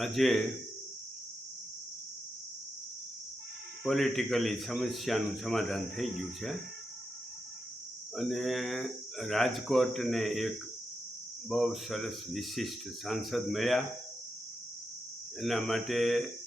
આજે પોલિટિકલી સમસ્યાનું સમાધાન થઈ ગયું છે અને રાજકોટને એક બહુ સરસ વિશિષ્ટ સાંસદ મળ્યા. એના માટે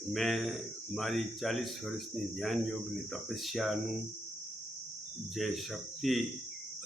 મેં મારી ચાલીસ વર્ષની ધ્યાન યોગની તપસ્યાનું જે શક્તિ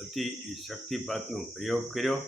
હતી એ શક્તિપાતનો પ્રયોગ કર્યો.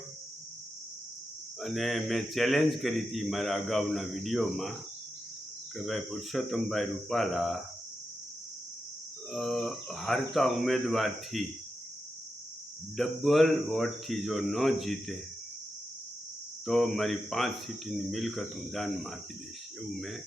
અને મેં ચેલેન્જ કરી હતી મારા અગાઉના વિડીયોમાં કે ભાઈ પુરુષોત્તમભાઈ રૂપાલા હારતા ઉમેદવારથી ડબલ વોટથી જો ન જીતે, તો મારી પાંચ સીટની મિલકત હું દાનમાં આપી દઈશ એવું મેં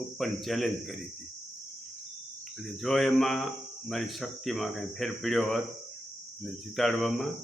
ઓપન ચેલેન્જ કરી હતી. અને જો એમાં મારી શક્તિમાં કાંઈ ફેર પડ્યો હોત ને જીતાડવામાં,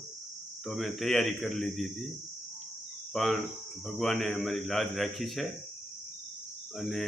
તો મેં તૈયારી કરી લીધી હતી. પણ ભગવાને અમારી લાજ રાખી છે અને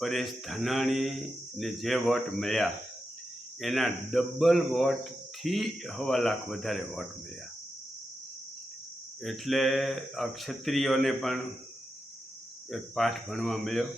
પરેશ ધાનાણીને જે વોટ મળ્યા, એના ડબલ વોટથી હવા લાખ વધારે વોટ મળ્યા. એટલે આ ક્ષત્રિયોને પણ એક પાઠ ભણવા મળ્યો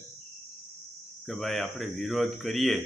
કે ભાઈ આપણે વિરોધ કરીએ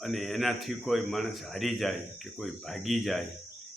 અને એનાથી કોઈ માણસ હારી જાય કે કોઈ ભાગી જાય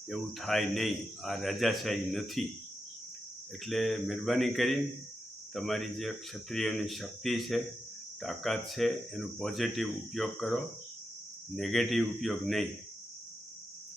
એવું થાય નહીં. આ રાજાશાહી નથી. એટલે મહેરબાની કરીને તમારી જે ક્ષત્રિયની શક્તિ છે, તાકાત છે, એનો પોઝિટિવ ઉપયોગ કરો. નેગેટિવ ઉપયોગ નહીં.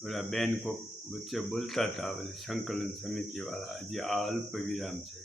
ઓલા બેન કોક વચ્ચે બોલતા હતા, ઓલે સંકલન સમિતિવાળા. આજે આ અલ્પ વિરામ છે.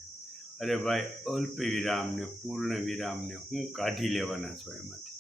અરે ભાઈ અલ્પ વિરામને પૂર્ણ વિરામને હું કાઢી લેવાના છો એમાંથી.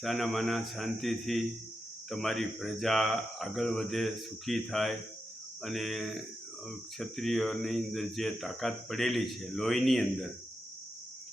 સાના માના શાંતિથી તમારી પ્રજા આગળ વધે, સુખી થાય અને ક્ષત્રિયોની અંદર જે તાકાત પડેલી છે, લોહીની અંદર,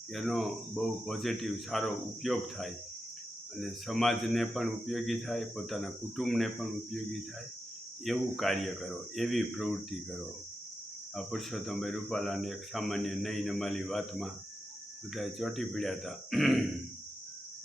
એનો બહુ પોઝિટિવ સારો ઉપયોગ થાય અને સમાજને પણ ઉપયોગી થાય, પોતાના કુટુંબને પણ ઉપયોગી થાય, એવું કાર્ય કરો, એવી પ્રવૃત્તિ કરો. આ પુરુષોત્તમભાઈ રૂપાલાને એક સામાન્ય નહીં નમાલી વાતમાં બધા ચોંટી પડ્યા હતા.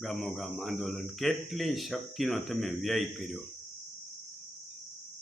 ગામો ગામ આંદોલન કેટલી શક્તિનો તમે વ્યય કર્યો?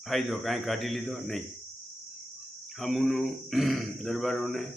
ફાયદો કાંઈ કાઢી લીધો? નહીં. હમુનું દરબારોને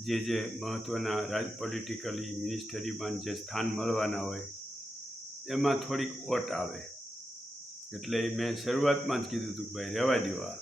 જે જે મહત્ત્વના રાજ પોલિટિકલી મિનિસ્ટરીમાં જે સ્થાન મળવાના હોય, એમાં થોડીક ઓટ આવે. એટલે મેં શરૂઆતમાં જ કીધું હતું કે ભાઈ રહેવા દેવા.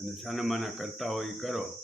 અને સાનામાના કરતા હોય કરો.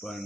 પણ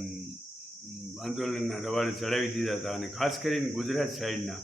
આંદોલનના રવાડે ચડાવી દીધા હતા અને ખાસ કરીને ગુજરાત સાઈડના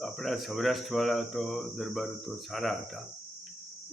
આપણા સૌરાષ્ટ્રવાળા તો, દરબારો તો સારા હતા.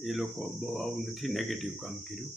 એ લોકો બહુ આવું નથી નેગેટિવ કામ કર્યું.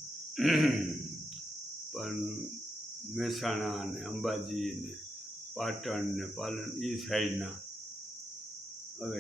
પણ મહેસાણા ને અંબાજી ને પાટણ ને પાલન એ સાઈડના, હવે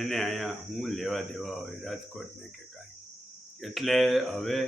એને અહીંયા હું લેવા દેવા હોય, રાજકોટને કે કાંઈ. એટલે હવે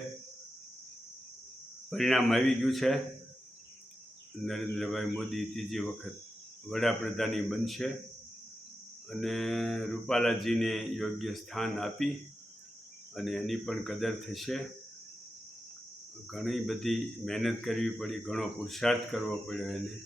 પરિણામ આવી ગયું છે. નરેન્દ્રભાઈ મોદી ત્રીજી વખત વડાપ્રધાની બનશે અને રૂપાલાજીને યોગ્ય સ્થાન આપી અને એની પણ કદર થશે. ઘણી બધી મહેનત કરવી પડી, ઘણો પુરુષાર્થ કરવો પડ્યો એને.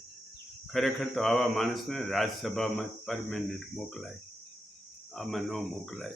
ખરેખર તો આવા માણસને રાજસભામાં પરમેનન્ટ મોકલાય. આમાં ન મોકલાય.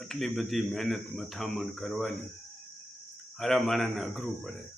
આટલી બધી મહેનત, મથામણ કરવાની. હારા માણાને અઘરું પડે.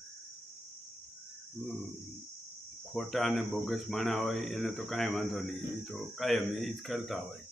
ખોટા અને બોગસ માણા હોય, એને તો કાંઈ વાંધો નહીં. એ તો કાયમ એ જ કરતા હોય.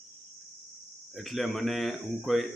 એટલે મને, હું કોઈ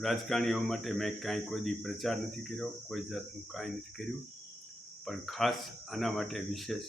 રાજકારણીઓ માટે મેં કાંઈ કોઈ દી પ્રચાર નથી કર્યો, કોઈ જાતનું કાંઈ નથી કર્યું. પણ ખાસ આના માટે વિશેષ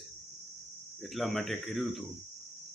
એટલા માટે કર્યું હતું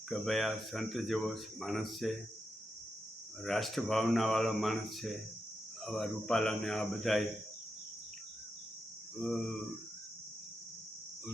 કે ભાઈ આ સંત જેવો માણસ છે, રાષ્ટ્રભાવનાવાળો માણસ છે, આવા રૂપાલાને આ બધાય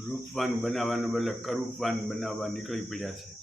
રૂપવાન બનાવવાને બદલે કરૂપવાન બનાવવા નીકળી પડ્યા છે.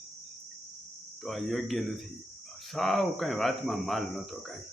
તો આ યોગ્ય નથી. સાવ કાંઈ વાતમાં માલ નહોતો કાંઈ.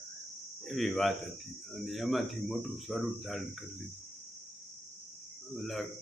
એવી વાત હતી. અને એમાંથી મોટું સ્વરૂપ ધારણ કરી લીધું.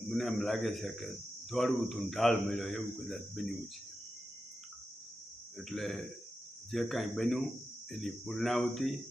મને એમ લાગે છે કે દોડવું તું ઢાળ મળ્યો એવું કદાચ બન્યું છે. એટલે જે કાંઈ બન્યું એની પૂર્ણાહુતિ,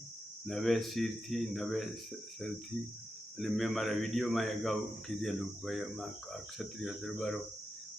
નવે શિરથી, નવે સરથી અને મેં મારા વિડીયોમાં અગાઉ કીધેલું ભાઈ એમાં ક્ષત્રિય દરબારો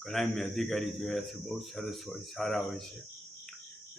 ઘણા મેં અધિકારી જોયા છે, બહુ સરસ હોય, સારા હોય છે.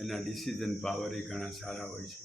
એના ડિસિઝન પાવર એ ઘણા સારા હોય છે.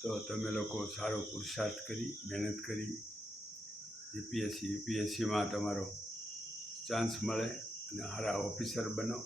તો તમે લોકો સારો પુરુષાર્થ કરી, મહેનત કરી જીપીએસસી યુપીએસસીમાં તમારો ચાન્સ મળે અને સારા ઓફિસર બનો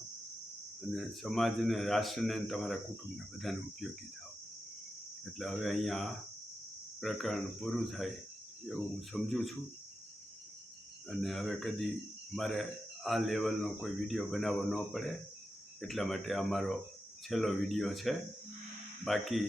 અને સમાજને, રાષ્ટ્રને તમારા કુટુંબને બધાને ઉપયોગી થાવ એટલે હવે અહીંયા પ્રકરણ પૂરું થાય. એવું હું સમજું છું. અને હવે કદી મારે આ લેવલનો કોઈ વીડિયો બનાવવો ન પડે, એટલા માટે આ મારો છેલ્લો વીડિયો છે. બાકી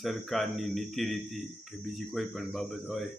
સરકારની નીતિ રીતિ કે બીજી કોઈ પણ બાબત હોય,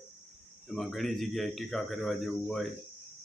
એમાં ઘણી જગ્યાએ ટીકા કરવા જેવું હોય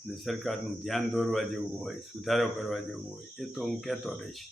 અને સરકારનું ધ્યાન દોરવા જેવું હોય, સુધારો કરવા જેવું હોય, એ તો હું કહેતો રહીશ.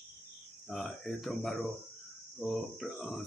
હા, એ તો મારો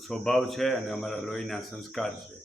સ્વભાવ છે અને અમારા લોહીના સંસ્કાર છે.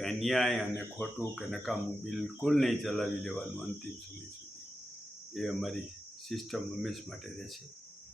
કે અન્યાય અને ખોટું કે નકામું બિલકુલ નહીં ચલાવી લેવાનું અંતિમ સમય સુધી. એ અમારી સિસ્ટમ હંમેશ માટે રહેશે.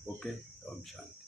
ઓકે ઓમ શાંતિ.